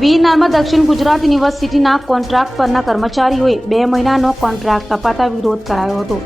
વીરનારમાં દક્ષિણ ગુજરાત યુનિવર્સિટીના કોન્ટ્રાક્ટ પરના કર્મચારીઓએ બે મહિનાનો કોન્ટ્રાક્ટ અપાતા વિરોધ કરાયો હતો.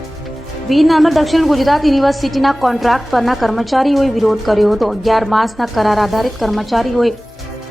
વીરનારમાં દક્ષિણ ગુજરાત યુનિવર્સિટીના કોન્ટ્રાક્ટ પરના કર્મચારીઓએ વિરોધ કર્યો હતો. અગિયાર માસના કરાર આધારિત કર્મચારીઓએ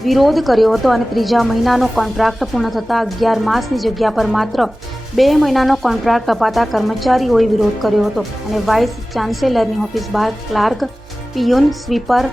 વિરોધ કર્યો હતો અને ત્રીજા મહિનાનો કોન્ટ્રાક્ટ પૂર્ણ થતાં અગિયાર માસની જગ્યા પર માત્ર બે મહિનાનો કોન્ટ્રાક્ટ અપાતા કર્મચારીઓએ વિરોધ કર્યો હતો અને વાઇસ ચાન્સેલરની ઓફિસ બહાર ક્લાર્ક, પિયુન, સ્વીપર,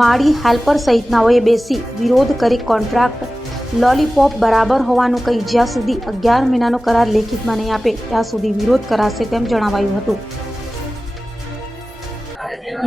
માળી, હેલ્પર સહિતનાઓએ બેસી વિરોધ કરી કોન્ટ્રાક્ટ લોલીપોપ બરાબર હોવાનું કહી જ્યાં સુધી અગિયાર મહિનાનો કરાર લેખિતમાં નહીં આપે, ત્યાં સુધી વિરોધ કરાશે તેમ જણાવાયું હતું.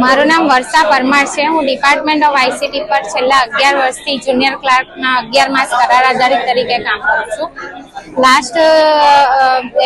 મારું નામ વર્ષા પરમાર છે. હું ડિપાર્ટમેન્ટ ઓફ આઈસીટી પર છેલ્લા અગિયાર વર્ષથી જુનિયર ક્લાર્કના અગિયાર માસ કરાર આધારિત તરીકે કામ કરું છું. લાસ્ટ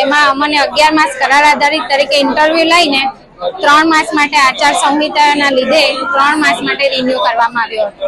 એમાં અમને અગિયાર માસ કરાર આધારિત તરીકે ઇન્ટરવ્યુ લઈને ત્રણ માસ માટે આચાર સંહિતાના લીધે ત્રણ માસ માટે રિન્યુ કરવામાં આવ્યો હતો.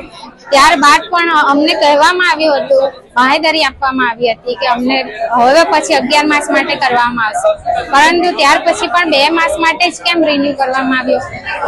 ત્યારબાદ પણ અમને કહેવામાં આવ્યું હતું, બાહેધરી આપવામાં આવી હતી કે અમને હવે પછી અગિયાર માસ માટે કરવામાં આવશે. પરંતુ ત્યાર પછી પણ બે માસ માટે જ કેમ રિન્યુ કરવામાં આવ્યો?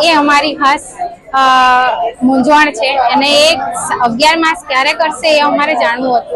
એ અમારી ખાસ મૂંઝવણ છે અને એ અગિયાર માસ ક્યારે કરશે એ અમારે જાણવું હતું.